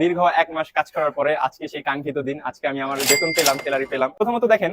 দীর্ঘ এক মাস কাজ করার পরে আজকে সেই কাঙ্ক্ষিত দিন, আজকে আমি আমার বেতন পেলাম স্যালারি পেলাম। প্রথমত দেখেন,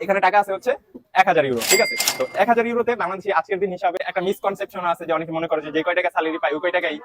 এখানে টাকা আছে হচ্ছে এক হাজার ইউরো ঠিক আছে? তো এক হাজার ইউরোতে বাংলাদেশি আজকের দিন হিসাবে একটা মিসকনসেপশন আছে যে অনেকে মনে করে যে কয় টাকা স্যালারি পাই, ওই কয় টাকাই।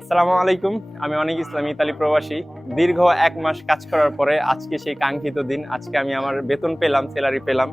আসসালামু আলাইকুম, আমি অনেক ইসলাম, ইতালি প্রবাসী। দীর্ঘ এক মাস কাজ করার পরে আজকে সেই কাঙ্ক্ষিত দিন, আজকে আমি আমার বেতন পেলাম স্যালারি পেলাম।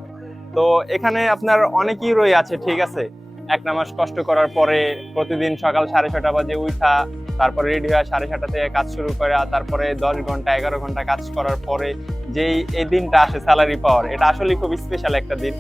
তো এখানে আপনার অনেকই রয়ে আছে, ঠিক আছে? একটা নামাজ কষ্ট করার পরে প্রতিদিন সকাল সাড়ে ছটা বাজে উঠা, তারপরে রেডি হয়ে সাড়ে ছটা থেকে কাজ শুরু করা তারপরে দশ ঘণ্টা, এগারো ঘণ্টা কাজ করার পরে যেই, এই দিনটা আসে স্যালারি পাওয়ার। এটা আসলে খুব স্পেশাল একটা দিন।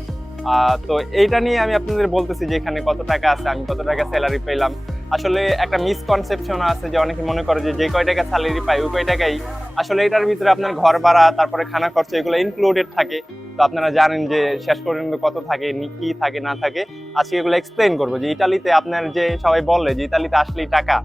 তো এইটা নিয়ে আমি আপনাদের বলতেছি যে এখানে কত টাকা আছে, আমি কত টাকা স্যালারি পেলাম। আসলে একটা মিসকনসেপশন আছে যে অনেকে মনে করে যে যে কয় টাকা স্যালারি পাই ওই কয় টাকাই। আসলে এটার ভিতরে আপনার ঘর ভাড়া, তারপরে খানা খরচ, এগুলো ইনক্লুডেড থাকে। তো আপনারা জানেন যে, শেষ পর্যন্ত কত থাকে কি থাকে, না থাকে। আজকে এগুলো এক্সপ্লেইন করব যে, ইতালিতে আপনার যে সবাই বললে যে, ইতালিতে আসলেই টাকা।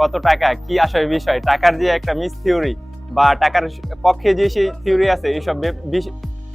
কত টাকা, কি আসলে বিষয়? টাকার যে একটা মিস থিওরি বা টাকার পক্ষে যে সেই থিওরি আছে এইসব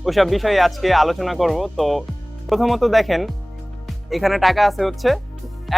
ওইসব বিষয়ে আজকে আলোচনা করব। তো প্রথমত দেখেন, এখানে টাকা আছে হচ্ছে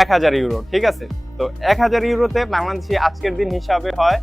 এক হাজার ইউরো, ঠিক আছে? তো এক হাজার ইউরোতে বাংলাদেশি আজকের দিন হিসাবে হয়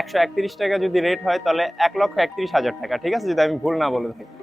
একশো একত্রিশ টাকা যদি রেট হয়, তাহলে এক লক্ষ একত্রিশ হাজার টাকা, ঠিক আছে? যদি আমি ভুল না বলে থাকি।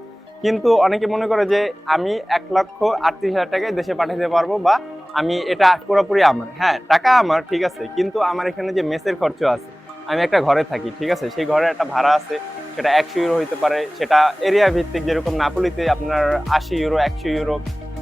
কিন্তু অনেকে মনে করে যে আমি এক লক্ষ আটত্রিশ হাজার টাকায় দেশে পাঠাতে পারব বা আমি এটা পুরোপুরি আমার। হ্যাঁ টাকা আমার, ঠিক আছে? কিন্তু আমার এখানে যে মেসের খরচ আছে, আমি একটা ঘরে থাকি, ঠিক আছে? সেই ঘরে একটা ভাড়া আছে, সেটা একশো ইউরো হইতে পারে, সেটা এরিয়া ভিত্তিক যেরকম নাপুলিতে আপনার আশি ইউরো, একশো ইউরো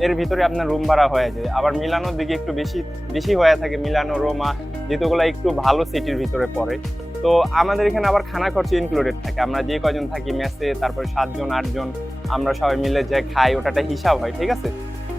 এর ভিতরে আপনার রুম ভাড়া হয়ে যায়। আবার মিলানোর দিকে একটু বেশি বেশি হয়ে থাকে মিলানো, রোমা, যেহেতুগুলো একটু ভালো সিটির ভিতরে পড়ে। তো আমাদের এখানে আবার খানা খরচ ইনক্লুডেড থাকে। আমরা যে কয়জন থাকি মেসে তারপরে সাতজন, আটজন, আমরা সবাই মিলে যে খাই ওটাটা হিসাব হয়, ঠিক আছে?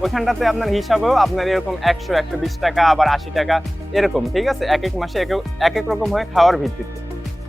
ওইখানটাতে আপনার হিসাবেও আপনার এরকম একশো একশো বিশ টাকা, আবার আশি টাকা, এরকম, ঠিক আছে? এক এক মাসে এক এক রকম হয়ে খাওয়ার ভিত্তিতে।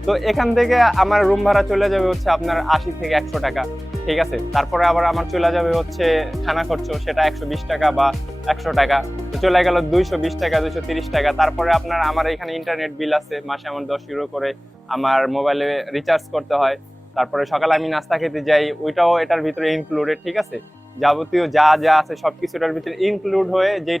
তো এখান থেকে আমার রুম ভাড়া চলে যাবে হচ্ছে আপনার আশি থেকে একশো টাকা। ঠিক আছে? তারপরে আবার আমার চলে যাবে হচ্ছে খানা খরচ, সেটা একশো বিশ টাকা বা একশো টাকা। চলে গেল দুইশো বিশ টাকা, দুইশো টাকা। তারপরে আপনার, আমার এখানে ইন্টারনেট বিল আছে, মাসে আমার দশ ইউরো করে আমার মোবাইলে রিচার্জ করতে হয়। তারপরে সকালে আমি নাস্তা খেতে যাই, ওইটাও এটার ভিতরে ইনক্লুডেড ঠিক আছে? যাবতীয় যা যা আছে সবকিছু এটার ভিতরে ইনক্লুড হয়ে যেই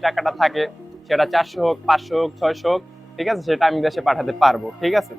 টাকাটা থাকে, সেটা চারশো হোক, পাঁচশো হোক, ছয়শো হোক, ঠিক আছে? সেটা আমি দেশে পাঠাতে পারব, ঠিক আছে?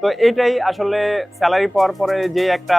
তো এটাই আসলে স্যালারি পাওয়ার পরে যে একটা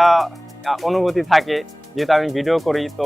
অনুভূতি থাকে, যেহেতু আমি ভিডিও করি, তো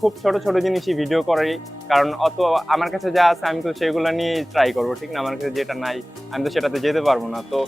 খুব ছোট ছোট জিনিসই ভিডিও করি, কারণ অত আমার কাছে যা আছে আমি তো সেগুলো নিয়ে ট্রাই করব, ঠিক না? আমার কাছে যেটা নাই, আমি তো সেটাতে যেতে পারব না। তো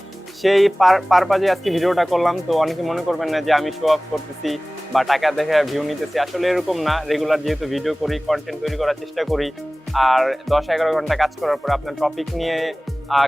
সেই পারপাজে আজকে ভিডিওটা করলাম, তো অনেকে মনে করবেন না যে আমি শো অফ করতেছি বা টাকা দেখে ভিউ নিতেছি। আসলে এরকম না রেগুলার যেহেতু ভিডিও করি কন্টেন্ট তৈরি করার চেষ্টা করি, আর দশ এগারো ঘণ্টা কাজ করার পর আপনার টপিক নিয়ে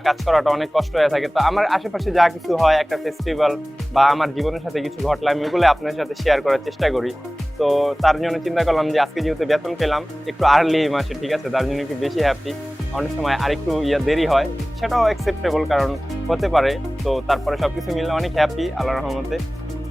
কাজ করাটা অনেক কষ্ট হয়ে থাকে। তো আমার আশেপাশে যা কিছু হয়, একটা ফেস্টিভ্যাল বা আমার জীবনের সাথে কিছু ঘটলে আমি ওগুলো আপনার সাথে শেয়ার করার চেষ্টা করি। তো তার জন্য চিন্তা করলাম যে, আজকে যেহেতু বেতন পেলাম, একটু আর্লি মাসে, ঠিক আছে? তার জন্য একটু বেশি হ্যাপি অনেক সময় আরেকটু ইয়া দেরি হয়, সেটাও অ্যাকসেপ্টেবল কারণ হতে পারে। তো তারপরে সবকিছু মিলে অনেক হ্যাপি আল্লাহ রহমতে।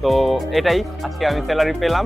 তো এটাই আজকে আমি স্যালারি পেলাম।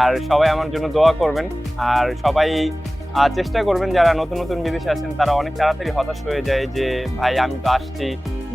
আর সবাই আমার জন্য দোয়া করবেন। আর সবাই আহ, চেষ্টা করবেন যারা নতুন নতুন বিদেশে আসেন তারা অনেক তাড়াতাড়ি হতাশ হয়ে যায় যে ভাই আমি তো আসছি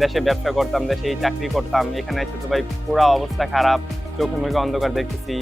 দেশে ব্যবসা করতাম দেশে এই চাকরি করতাম এখানে এসে তো ভাই পুরো অবস্থা খারাপ চোখে মুখে অন্ধকার দেখতেছি।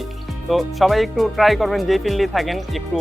তো সবাই একটু ট্রাই করবেন যে ফিল্ডেই থাকেন একটু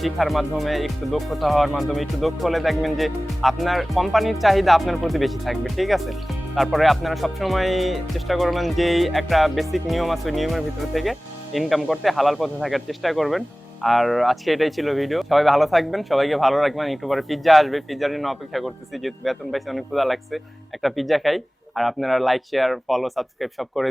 শিক্ষার মাধ্যমে একটু দক্ষতা হওয়ার মাধ্যমে একটু দক্ষ হলে দেখবেন যে আপনার কোম্পানির চাহিদা আপনার প্রতি বেশি থাকবে ঠিক আছে? তারপরে আপনারা সবসময় চেষ্টা করবেন যেই একটা বেসিক নিয়ম আছে ওই নিয়মের ভিতর থেকে ইনকাম করতে হালাল পথে থাকার চেষ্টা করবেন। আর আজকে এটাই ছিল ভিডিও সবাই ভালো থাকবেন, সবাইকে ভালো রাখবেন। একটু পরে পিজ্জা আসবে। পিৎজার জন্য অপেক্ষা করতেছি, যেহেতু বেতন পাইছে, অনেক ক্ষুধা লাগছে। একটা পিৎজা খাই, আর আপনারা লাইক শেয়ার ফলো সাবস্ক্রাইব সব করে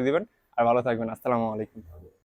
দিবেন। আর ভালো থাকবেন। আসসালামু আলাইকুম।